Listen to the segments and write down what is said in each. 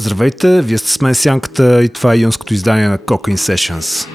Здравейте, вие сте с мен Сянката и това е юнското издание на Cocaine Sessions.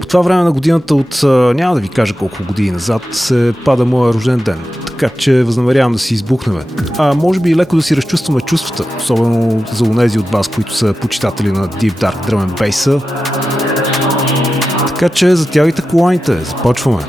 По това време на годината от, няма да ви кажа колко години назад, се пада моя рожден ден. Така че възнамерявам да си избухнем. А може би и леко да си разчувстваме чувствата, особено за унези от вас, които са почитатели на Deep Dark Drum and Bass. Така че затягайте коланите, започваме.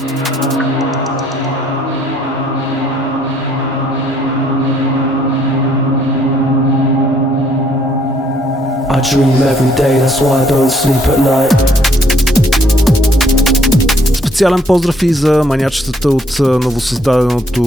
Специален поздрав и за манячетата от новосъздаденото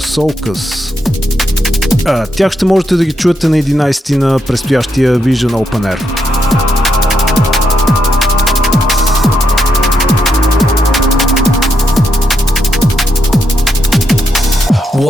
Soulcus. А, тях ще можете да ги чуете на 11 на предстоящия Vision Open Air.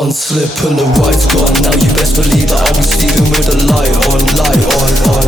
One slip and the right's gone. Now you best believe that I'll be sleeping with the light on, light on, on.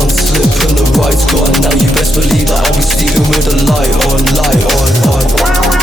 One slip and the right's gone. Now you best believe that I'll be sleeping with the light on, light on, on.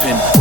flipping.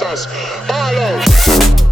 Jesus. All.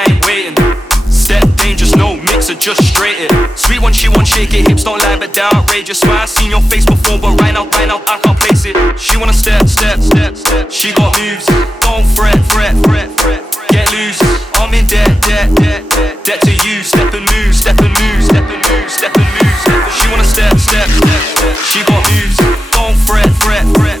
She got moves, don't fret, fret, fret.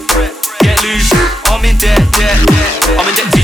Get loose, I'm in debt, debt, debt. I'm in debt to.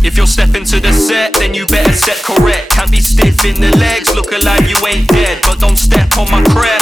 If you're stepping to the set, then you better step correct. Can't be stiff in the legs, look alive, you ain't dead. But don't step on my crap.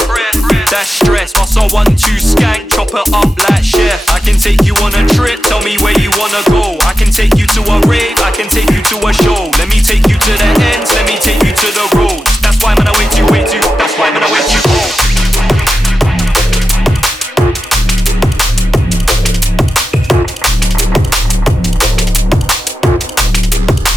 Whilst I one two skank, chop it up like chef. I can take you on a trip, tell me where you wanna go. I can take you to a rave, I can take you to a show. Let me take you to the ends, let me take you to the road.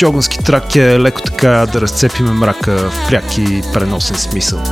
Шогунски трак е леко така да разцепиме мрака в пряк и преносен смисъл.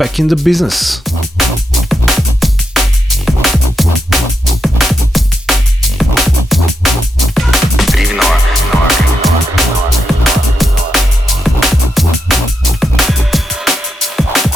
Back in the business.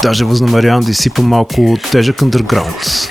Даже възнамерявам да изсипам малко тежък underground.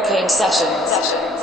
Cocaine Sessions. Let's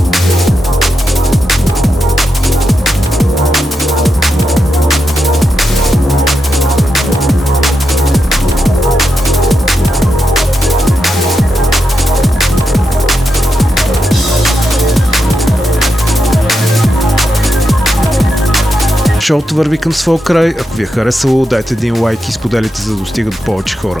шоуто върви към своя край. Ако ви е харесало, дайте един лайк и споделите, за да достига до повече хора.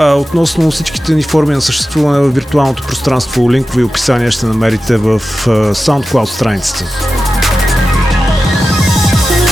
А, относно всичките ни форми на съществуване в виртуалното пространство, линкови описания ще намерите в SoundCloud страницата.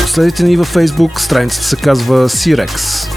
Следите ни във Facebook, страницата се казва Sirex.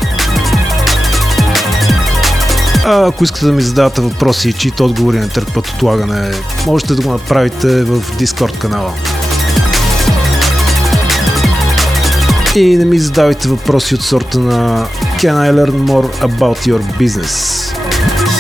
А ако искате да ми задавате въпроси, чието отговори не търпят отлагане, можете да го направите в Discord канала. И не ми задавайте въпроси от сорта на Can I learn more about your business?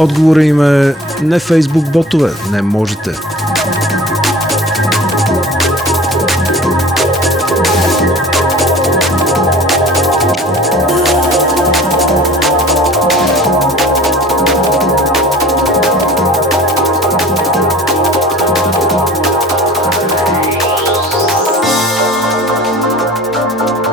Отговорът им е не Facebook ботове, не можете.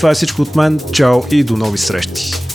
Това е всичко от мен. Чао и до нови срещи.